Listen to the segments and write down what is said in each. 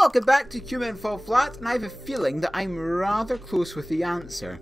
Welcome back to Human Fall Flat, and I have a feeling that I'm rather close with the answer.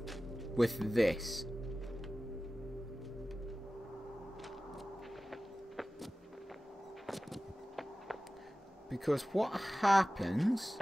With this. Because what happens...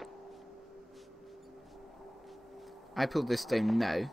I pull this down now.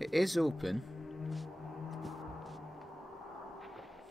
It is open.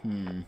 Hmm.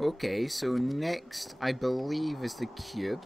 Okay, so next, I believe, is the cube.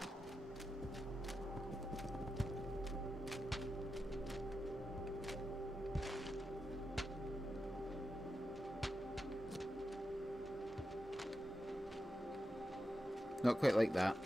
Not quite like that.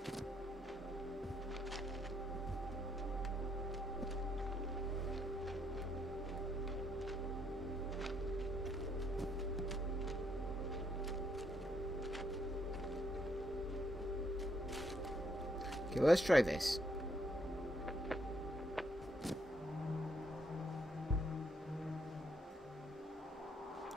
Okay, let's try this.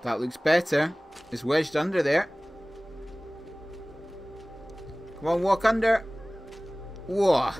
That looks better. It's wedged under there. Come on, walk under. Whoa.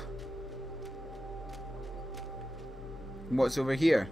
What's over here?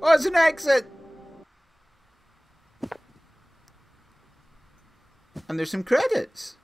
Oh, it's an exit! And there's some credits.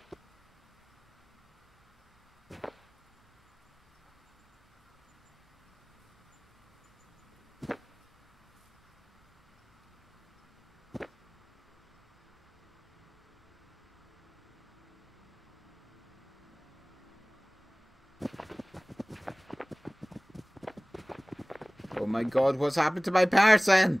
Oh my god, what's happened to my person?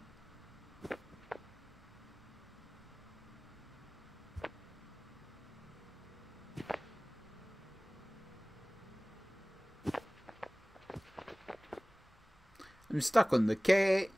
I'm stuck on the K.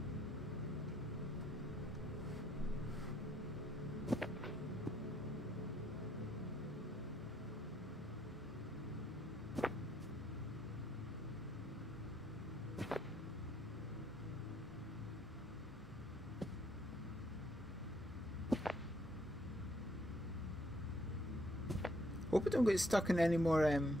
Hope I don't get stuck in any more, um...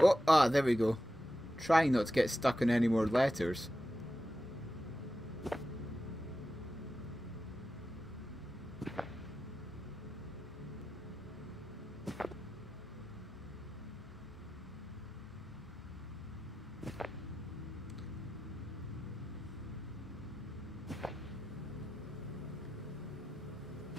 Oh, ah, there we go. Trying not to get stuck in any more letters.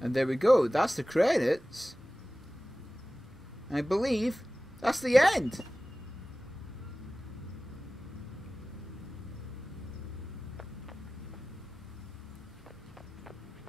And there we go. That's the credits. I believe that's the end.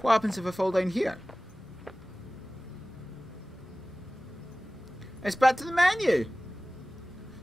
What happens if I fall down here? It's back to the menu.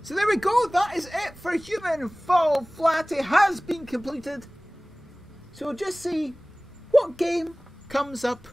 So there we go. That is it for Human Fall Flat. It has been completed. So just see what game comes up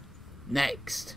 next.